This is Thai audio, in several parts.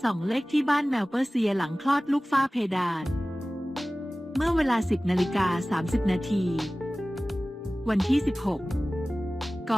ส่องเลขที่บ้านแมวเปอร์เซียหลังคลอดลูกฝ้าเพดาน เมื่อเวลา 10นาฬิกา30 นาที วันที่ 16 ก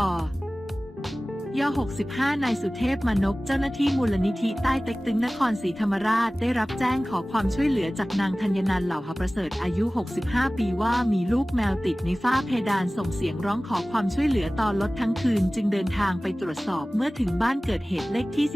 ย่อ 65 นายสุเทพมานพเจ้าหน้าที่มูลนิธิใต้เต็กตึงนครศรีธรรมราชได้รับแจ้งขอความช่วยเหลือจากนางธัญนันเหล่าหประเสริฐอายุ 65 ปีว่ามีลูกแมวติดในฝ้าเพดานส่งเสียงร้องขอความช่วยเหลือตอนรถทั้งคืน จึงเดินทางไปตรวจสอบเมื่อถึงบ้านเกิดเหตุเลขที่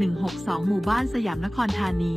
17 162 หมู่บ้านสยามนครธานี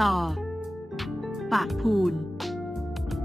ต่อ ปากพูน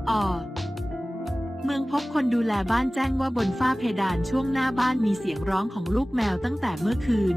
อ เมืองพบคนดูแลบ้านแจ้งว่าบนฝ้าเพดานช่วงหน้าบ้านมีเสียงร้องของลูกแมวตั้งแต่เมื่อคืน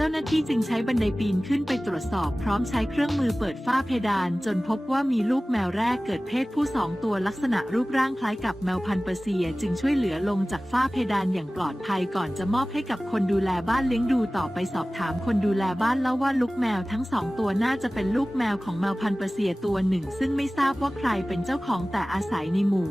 เจ้าหน้าที่จึงใช้บันไดปีนขึ้นไปตรวจสอบ พร้อมใช้เครื่องมือเปิดฝ้าเพดาน จนพบว่ามีลูกแมวแรกเกิดเพศผู้สองตัวลักษณะรูปร่างคล้ายกับแมวพันธุ์เปอร์เซีย จึงช่วยเหลือลงจากฝ้าเพดานอย่างปลอดภัยก่อนจะมอบให้กับคนดูแลบ้านเลี้ยงดูต่อไปสอบถามคนดูแลบ้านเล่าว่าลูกแมวทั้งสองตัวน่าจะเป็นลูกแมวของแมวพันธุ์เปอร์เซียตัวหนึ่ง ซึ่งไม่ทราบว่าใครเป็นเจ้าของแต่อาศัยในหมู่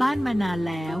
บ้านมานานแล้ว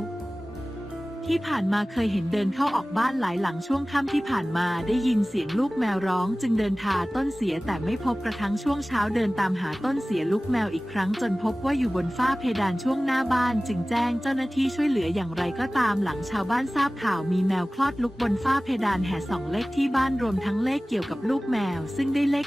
ที่ผ่านมาเคยเห็นเดินเข้าออกบ้านหลายหลังช่วงค่ำที่ผ่านมาได้ยินเสียงลูกแมวร้อง จึงเดินทาต้นเสียแต่ไม่พบกระทั่งช่วงเช้าเดินตามหาต้นเสียลูกแมวอีกครั้งจนพบว่าอยู่บนฝ้าเพดานช่วงหน้าบ้าน จึงแจ้งเจ้าหน้าที่ช่วยเหลืออย่างไรก็ตามหลังชาวบ้านทราบข่าวมีแมวคลอดลูกบนฝ้าเพดานแห่สองเลขที่บ้านรวมทั้งเลขเกี่ยวกับลูกแมว ซึ่งได้เลข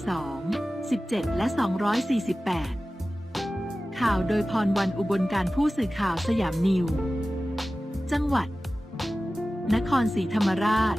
162 17 และ 248 ข่าวโดยพรวันอุบลการผู้สื่อข่าวสยามนิว จังหวัด นครศรีธรรมราช